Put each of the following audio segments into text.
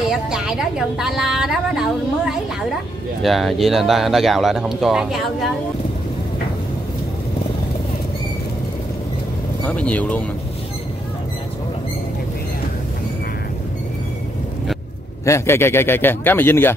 xiệt chạy đó giờ người ta la đó bắt đầu mới ấy lại đó. Dạ vậy là người ta, người ta gào lại nó không cho. Mới mới nhiều luôn nè. Kìa kìa kìa kìa kìa cá mày dinh kìa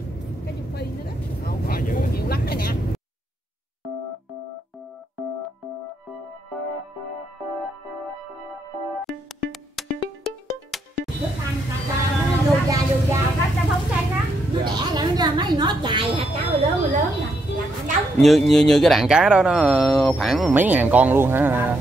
như như như cái đàn cá đó nó ờ, khoảng mấy ngàn con luôn hả?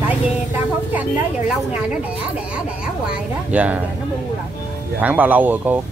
Tại vì ta phóng xanh đó giờ lâu ngày nó đẻ đẻ đẻ hoài đó. Dạ. giờ nó bu rồi. Khoảng bao lâu rồi cô?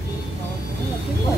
Rồi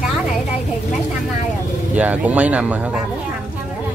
cá này đây thì mấy năm nay rồi dạ cũng mấy năm rồi hả con năm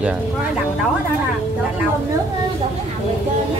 Dạ. có đằng đó đó là, là lâu. Nước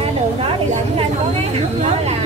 ra đường đó đi lên trên có cái hầm đó là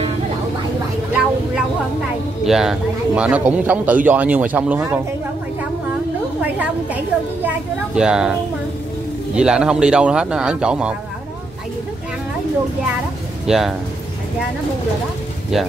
lâu lâu hơn đây. Dạ mà nó cũng sống tự do như ngoài sông luôn hả con? thì không phải sông mà nước ngoài sông chảy vô chứ ra chỗ đó Dạ. vậy là nó không đi đâu hết nó ở chỗ một. Ở đó, tại vì thức ăn nó vô da đó. Dạ. Ra nó bu rồi đó. Dạ.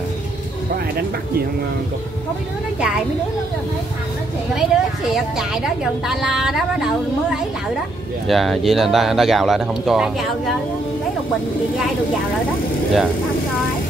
Có ai đánh bắt gì không ờ, cô có mấy đứa nó chạy mấy đứa nó mấy thằng nó xiệt mấy đứa xiệt chạy đó giờ người ta la đó bắt đầu mới ấy lại đó. Dạ vậy là người ta, người ta gào lại nó không ta cho vào rồi lấy lục bình thì gai đồ vào lại đó. Dạ nó không cho ấy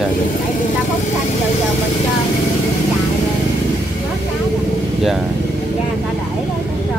dạ dạ. Tại vì ta phóng xanh giờ giờ mình cho chạy rồi nó cá dạ. Dạ ra ta để đó cho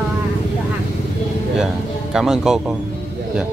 cho ăn dạ cảm ơn cô cô. Dạ.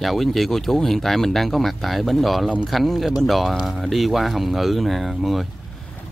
Chào quý anh chị, cô chú, hiện tại mình đang có mặt tại bến đò Long Khánh, cái bến đò đi qua Hồng Ngự nè, mọi người.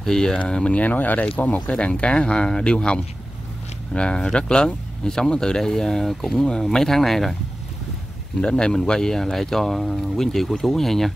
Thì à, mình nghe nói ở đây có một cái đàn cá điêu hồng, là rất lớn. Sống từ đây à, cũng à, mấy tháng nay rồi. Mình đến đây mình quay lại cho quý anh chị, cô chú nha nha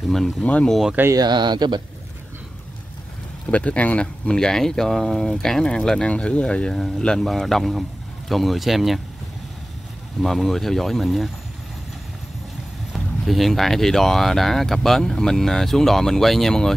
thì mình cũng mới mua cái à, cái bịch. Cái bịch thức ăn nè. Mình gãi cho cá nó ăn, lên ăn thử rồi à, lên bờ đông không? Cho mọi người xem nha. Mời mọi người theo dõi mình nha. Thì hiện tại thì đò đã cập bến. Mình à, xuống đò mình quay nha mọi người.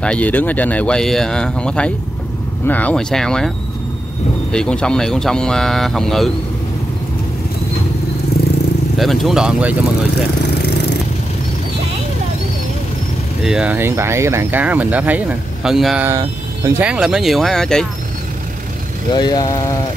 Tại vì đứng ở trên này quay không có thấy. Nó ở ngoài xa quá thì con sông này con sông Hồng Ngự. Để mình xuống đò mình quay cho mọi người xem thì à, hiện tại cái đàn cá mình đã thấy nè. Hơn à, hơn sáng lên nó nhiều hả chị? Rồi à,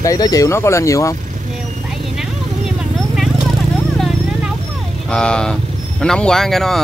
đây tới chiều nó có lên nhiều không? Nhiều tại vì nắng cũng như bằng nước nắng đó mà nước lên nó nóng rồi à, nó nóng quá cái nó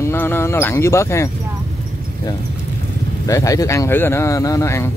nó nó, nó lặn dưới bớt ha. Dạ. Dạ. để thảy thức ăn thử rồi nó nó nó ăn.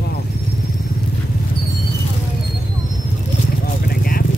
Ô, cái đàn cá phía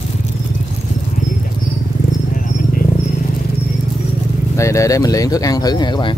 ở dưới chợ. Đây là mình chỉ đây để để mình luyện thức ăn thử nha các bạn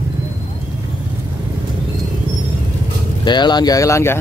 kìa lên kìa lên kìa.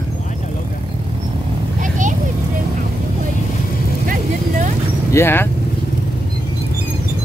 Nó vậy hả?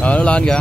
Rồi nó lên kìa.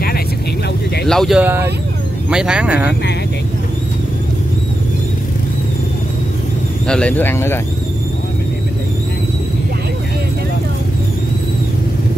Cá này xuất hiện lâu chưa chị? Lâu chưa? Mấy tháng nè hả? Rồi luyện thức ăn nữa rồi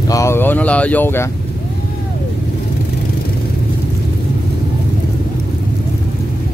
nó rồi ôi nó lơ vô kìa.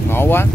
Ngộ quá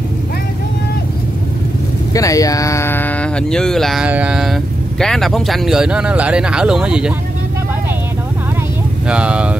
cái này à, hình như là à, cá đã phóng xanh rồi nó nó lại đây nó ở luôn á gì chứ nó nó bởi bè đồ nó ở đây á. Ờ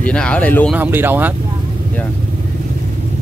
vì nó ở đây luôn nó không đi đâu hết. Dạ.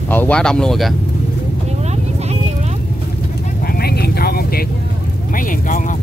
Ôi quá đông luôn rồi kìa. Nhiều lắm cái xã nhiều lắm. Khoảng mấy ngàn con không chị? Mấy ngàn con không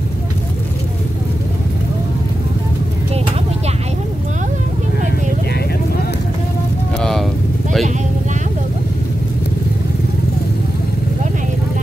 kỳ hỏi bị chạy hết một mớ á, chứ không phải nhiều Chạy hết lắm một mớ. ờ Tới bị chạy mình la không được á cỡ này mình la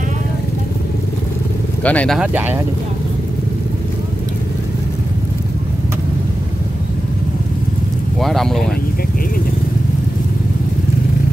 cỡ này đã hết chạy hả chị? Quá đông luôn rồi như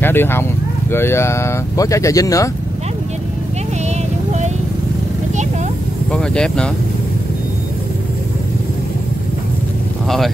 cá điêu hồng rồi à, có trái trà vinh nữa. Cá thằng vinh cá he dung huy cá chép nữa. Có cá chép nữa. Thôi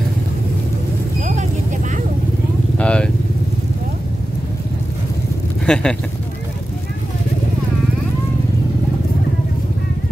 nữa con vinh chà bá luôn ờ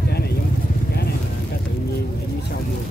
cá này giống cá này là cá tự nhiên ở dưới sông luôn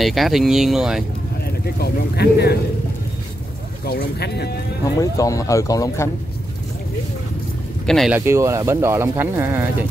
này cá thiên nhiên luôn rồi. Ở đây là cái cồn long khánh nha. Cồn long khánh nè. Không biết còn ừ còn long khánh. Cái này là kêu là bến đò long khánh ha, chị?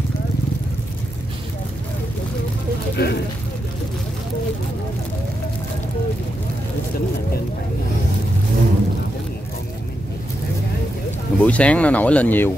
Ờ, buổi sáng nó nổi lên nhiều.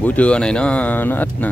Buổi trưa này nó nó ít nè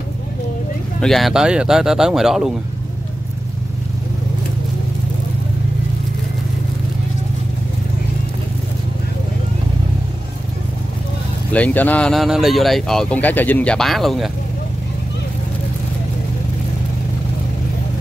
nó ra tới tới tới tới ngoài đó luôn à. liền cho nó nó nó đi vô đây. Ờ con cá trà vinh và bá luôn kìa.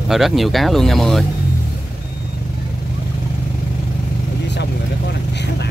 Ờ, rất nhiều cá luôn nha mọi người.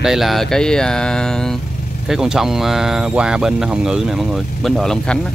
Đây là cái à, cái con sông à, qua bên Hồng Ngự nè mọi người bến đò Long Khánh á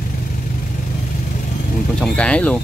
con sông cái luôn.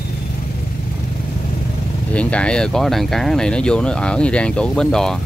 Hiện tại ờ, có đàn cá này nó vô nó ở như rang chỗ cái bến đò.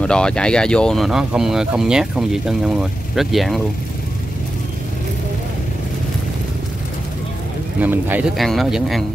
Mà đò chạy ra vô rồi nó không ờ, không nhát, không gì chân nha mọi người. Rất dạng luôn. Mà mình thấy thức ăn nó vẫn ăn.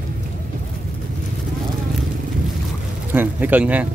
Thấy cưng ha.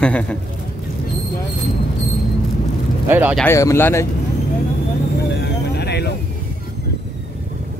Ê đò chạy rồi mình lên đi. Mình ở đây luôn.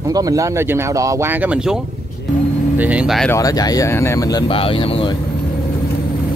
Không có mình lên rồi chừng nào đò qua cái mình xuống. Thì hiện tại đò đã chạy anh em mình lên bờ nha mọi người.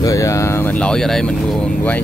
Rồi à, mình lội ra đây mình, mình quay?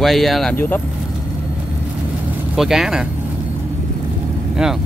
Quay à, làm youtube. Coi cá nè. Thấy không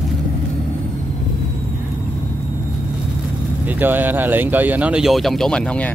Thì cho luyện coi nó nó vô trong chỗ mình không nha.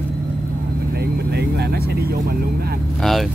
Mình luyện mình luyện là nó sẽ đi vô mình luôn đó anh. Ờ. Này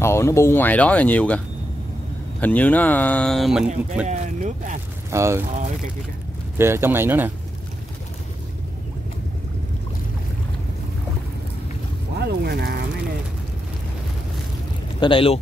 Ồ nó bu ngoài đó là nhiều kìa. Hình như nó mình cái mình nước ờ. Ờ kìa kìa kìa kìa trong này nữa nè quá luôn rồi nè mấy này tới đây luôn.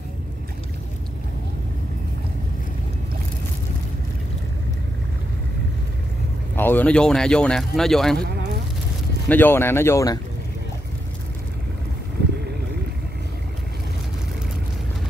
Ồ nó vô nè vô nè. Nó vô ăn. Nó vô nè nó vô nè.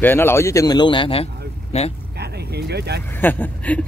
Kìa nó lội dưới chân mình luôn nè nè. Nè.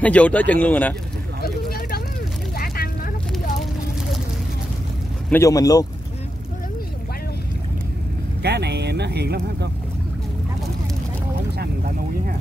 Nó vô tới chân luôn rồi nè. Nó vô mình luôn. Cá này nó hiền lắm hả con Ta bóng xanh người ta nuôi bóng xanh người ta nuôi ha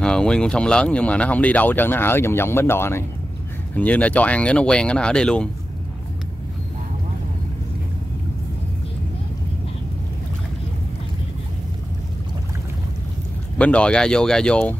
ờ, nguyên con sông lớn nhưng mà nó không đi đâu trơn nó ở vòng vòng bến đò này. Hình như là cho ăn cái nó quen cái nó ở đây luôn. Bến đò ra vô ra vô.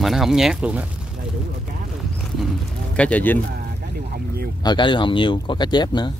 Mà nó không nhát luôn đó đầy đủ loại cá luôn. Ừ. Cá chà vinh. cá điêu hồng nhiều. Ờ cá điêu hồng nhiều có cá chép nữa.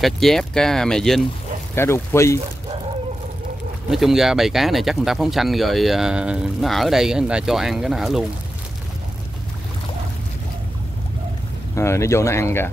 Cá chép cá mè dinh cá rô phi nói chung ra bầy cá này chắc người ta phóng sanh rồi à, nó ở đây người ta cho ăn cái nó ở luôn. Rồi nó vô nó ăn kìa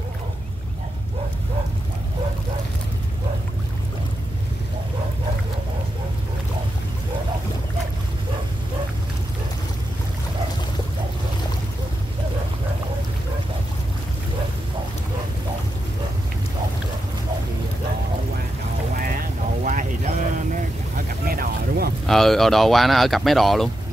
đò qua đò qua đò qua thì nó nó ở cặp mé đò đúng không ờ ờ, đò qua nó ở cặp mé đò luôn.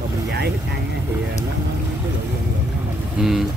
Còn mình giải thức ăn thì nó cái lượng lượng lượng ừ.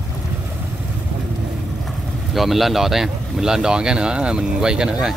rồi mình lên đò ta. Mình lên đò cái nữa mình quay cái nữa coi.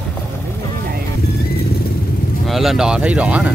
Mấy này ờ, lên đò thấy rõ nè.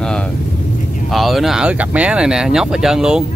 Ờ. Ờ nó ở cặp mé này nè nhóc hết trơn luôn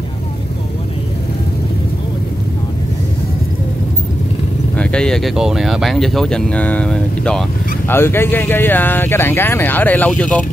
cái cái cô này ờ, bán vé số trên ờ, uh, chiếc đò. Ừ cái cái cái ờ, cái đàn cá này ở đây lâu chưa cô?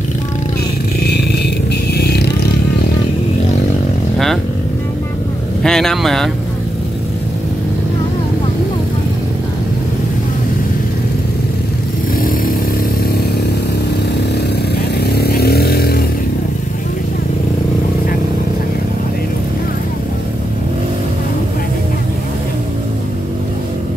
Hả? Hai năm mà hả?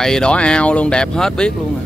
bầy đỏ ao luôn đẹp hết biết luôn à.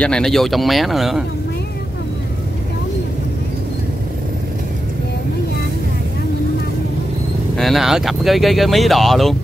Cái này nó vô trong mé nó nữa. À, nó ở cặp cái cái cái mí đò luôn.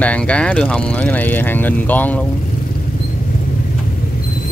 Đàn cá đưa hồng ở cái này hàng nghìn con luôn.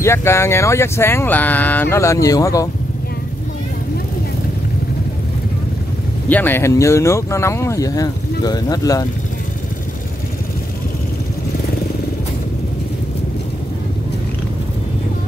Dắt à, nghe nói dắt sáng là nó lên nhiều hả cô? Dạ dắt này hình như nước nó nóng vậy ha rồi nó hết lên.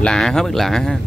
Lạ hết biết lạ ha.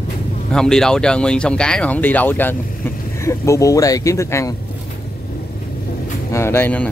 Không đi đâu hết trơn nguyên sông cái mà không đi đâu hết trơn. Bu bu ở đây kiếm thức ăn. À, đây nữa nè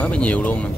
mới mới nhiều luôn nè.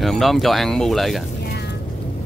Rồi hôm đó ông cho ăn mua lại kìa dạ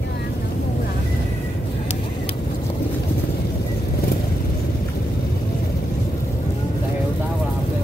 cho ăn nữa mua lợn theo tao làm theo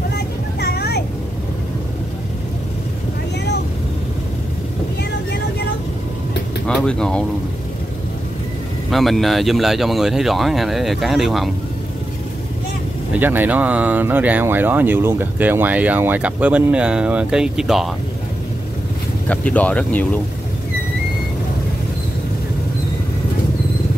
Cô lên chứ trời ơi Rồi ra luôn Ra luôn, ra luôn, ra luôn nó biết ngộ luôn. Nó mình à, zoom lại cho mọi người thấy rõ nha, để cá điêu hồng. Thì chắc này nó nó ra ngoài đó nhiều luôn kìa. Kìa, ngoài à, ngoài cặp với bên à, cái chiếc đò. Cặp chiếc đò rất nhiều luôn.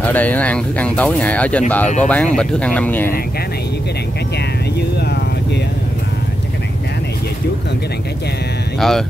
Ở đây nó ăn thức ăn tối ngày. Ở trên bờ có bán bịch thức ăn 5 ngàn đàn cá này với cái đàn cá cha ở dưới ờ, kia là chắc cái đàn cá này về trước hơn cái đàn cá cha ở dưới ờ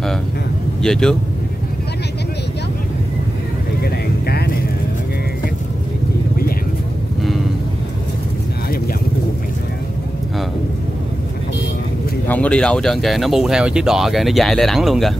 ờ Ha. về trước cái này kênh gì chứ thì cái đàn cá này là cái, cái, gì là bí ẩn ừ. ở vòng vòng khu vực này thôi á. ờ. không, có đi đâu. không có đi đâu hết trơn kìa nó bu theo chiếc đò kìa nó dài lại đẳng luôn kìa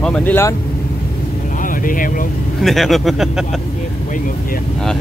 thôi mình đi lên nó rồi đi heo luôn luôn Qua bên kia, quay ngược về ờ.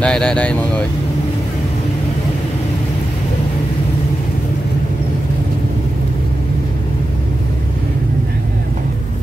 đây đây đây mọi người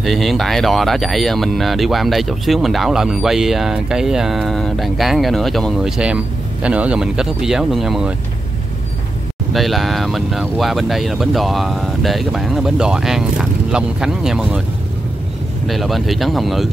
thì hiện tại đò đã chạy mình à, đi qua bên đây chút xíu mình đảo lại mình quay à, cái à, đàn cá cái nữa cho mọi người xem. Cái nữa rồi mình kết thúc video luôn nha mọi người. Đây là mình à, qua bên đây là bến đò để cái bảng bến đò An Thạnh Long Khánh nha mọi người. Đây là bên thị trấn Hồng Ngự.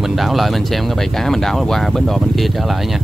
Mình đảo lại mình xem cái bầy cá mình đảo qua bến đò bên kia trở lại nha.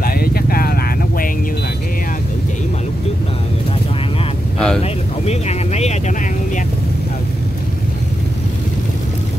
Lại chắc à, là nó quen như là cái à, cử chỉ mà lúc trước là người ta cho ăn á anh. Ừ. lấy cậu miếng ăn anh lấy cho nó ăn đi anh.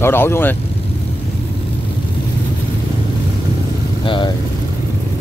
Đổ đổ xuống đi. Rồi.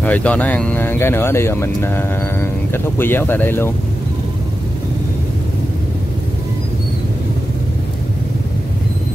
Rồi cho nó ăn cái nữa đi rồi mình à, kết thúc video tại đây luôn.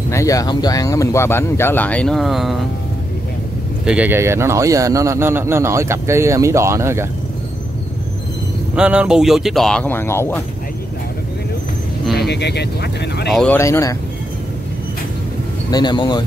Nãy giờ không cho ăn á, mình qua bển trở lại nó kìa kìa kìa, kìa nó nổi à, nó nó nó nó nổi cặp cái mí đò nữa kìa. Nó nó bu vô chiếc đò không à ngộ quá. Ừ. Ôi ở đây nữa nè đây nè, mọi người.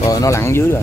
Rồi nó lặn dưới rồi.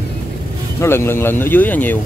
Nó lừng lừng lừng ở dưới là nhiều.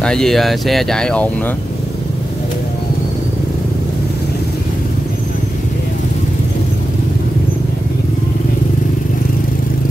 Tại vì à, xe chạy ồn nữa.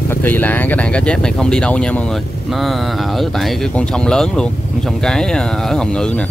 Thật kỳ lạ, cái đàn cá chép này không đi đâu nha mọi người. Nó ở tại cái con sông lớn luôn, Con sông cái à, ở Hồng Ngự nè.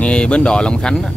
Nghe bến đò Long Khánh á.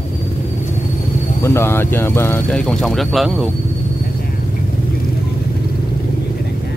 Bến đò à, cái con sông rất lớn luôn.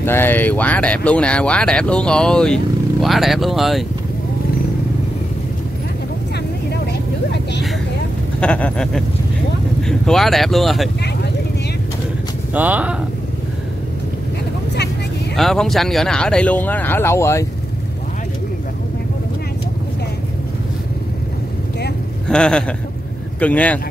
Đây quá đẹp luôn nè quá đẹp luôn rồi. Quá đẹp luôn kìa. Quá đẹp luôn rồi. Đó. À, phóng xanh rồi nó ở đây luôn á nó ở lâu rồi. Quá dữ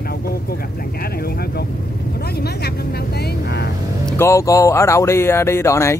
cô cô ở đâu đi đi đò này?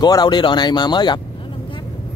Cô ở đâu đi đò này mà mới gặp?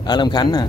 Ở Long Khánh. Ở Lâm Khánh à?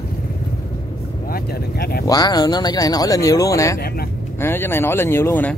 Quá trời đàn cá đẹp. Quá nó này cái này nổi lên nhiều luôn rồi nè. Đẹp nè. À, cái này nổi lên nhiều luôn rồi nè.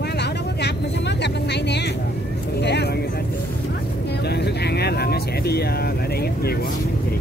Qua lỡ đâu có gặp mà sao mới gặp lần này nè? Người ta cho thức ăn á là nó sẽ đi ờ, lại đây rất nhiều á mấy chị.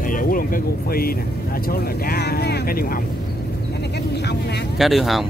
Đầy đủ luôn cái gu phi nè đa số là cá cá điêu hồng. Cái này cái đuôi hồng nè. Cá điêu hồng.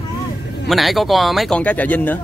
Mới nãy có con mấy con cá trà vinh nữa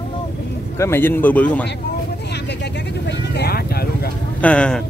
cái mày vinh bự bự không à Nè cô có thấy ăn kìa kìa kìa cái chú Phi nó kìa quá trời luôn kìa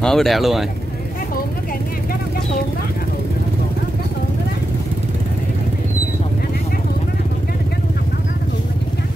Hết đẹp luôn rồi nè nè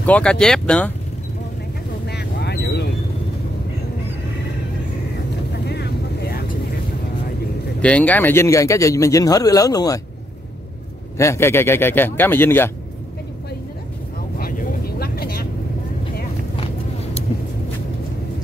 có cá chép nữa. Thường này cái thường nè. Quá dữ luôn. Mình thấy không có kìa À, dừng cái kìa cái mày dinh kìa cái gì mình dinh hết với lớn luôn rồi. Kìa kìa kìa kìa kìa, kìa. Cái mày dinh kìa cái chục phi nữa đó quá dữ nhiều lắm đây nè nè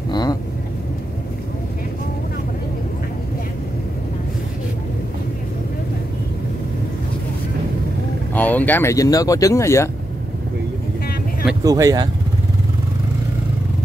đó Mẹ cô đâu mà đi những thằng gì vậy? Con cá mẹ dinh nó có trứng hay gì á mày cu phi hả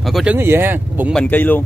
Ờ, có trứng cái gì ha bụng mình kỳ luôn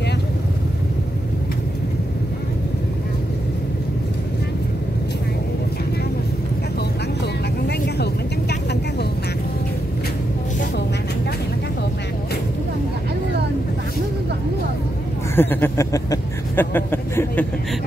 Kìa. Cái thường là cái thường là con đấy cái thường nó trắng trắng lên cái thường nè. Cái thường nè, nè cái này là cái thường nè.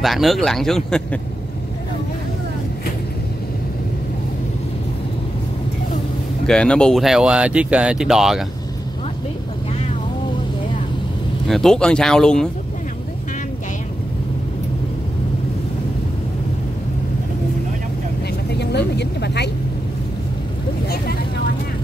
tạt nước lặn xuống kìa nó bu theo à, chiếc à, chiếc đò kìa. À. Tuốt ở sau luôn á.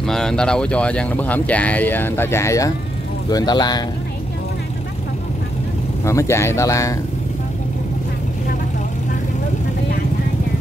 Mà dân người ta đâu có cho răng nó bữa hổm chài người ta chài á. Rồi người ta la. Mà mới chài người ta la Tao bắt đầu tao dân lưới người ta chạy nha.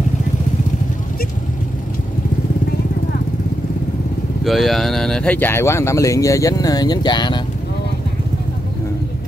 Rồi à, thấy chài quá người ta mới liền về dính à, nhánh trà nè. À,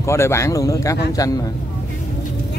có để bản luôn đó cá phóng xanh mà.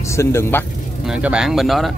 Xin đừng bắt à, cái bản bên đó đó.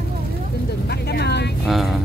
Xin đừng bắt cảm ơn. à,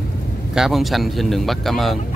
cá phóng xanh xin đừng bắt cảm ơn.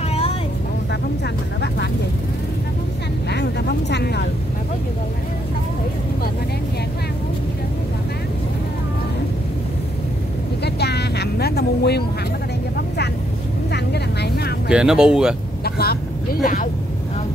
Nó cái cha hầm đó, ta mua nguyên một hầm đó ta đem về phóng xanh. Phóng xanh cái đằng này nó không. kìa nó bu rồi Đặt lợp với vợ. Ờ.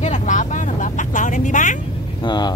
Cái đặt lợp á, đặt lợp bắt lợp đem đi bán. à,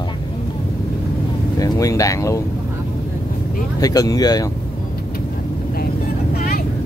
kìa, nguyên đàn luôn. Thấy cưng ghê không?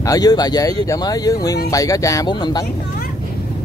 Ở dưới bà về dưới chợ mới dưới nguyên bầy cá cha bốn năm tấn.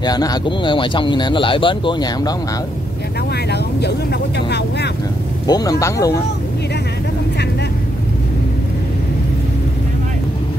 Giờ nó ở cũng ở ngoài sông như nè nó lại bến của nhà ông đó không ở. Dạ, đâu ai đâu không giữ đâu có trong hầu phải không? bốn năm tấn luôn á Cái gì đó hả? Đó phóng xanh đó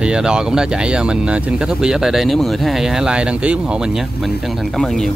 thì à, đò cũng đã chạy à, mình à, xin kết thúc video tại đây. Nếu mọi người thấy hay, hãy like, đăng ký ủng hộ mình nha. Mình chân thành cảm ơn nhiều.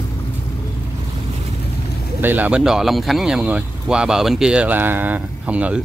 Đây là bến đò Long Khánh nha mọi người. Qua bờ bên kia là Hồng Ngự.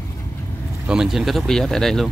Rồi mình xin kết thúc video tại đây luôn.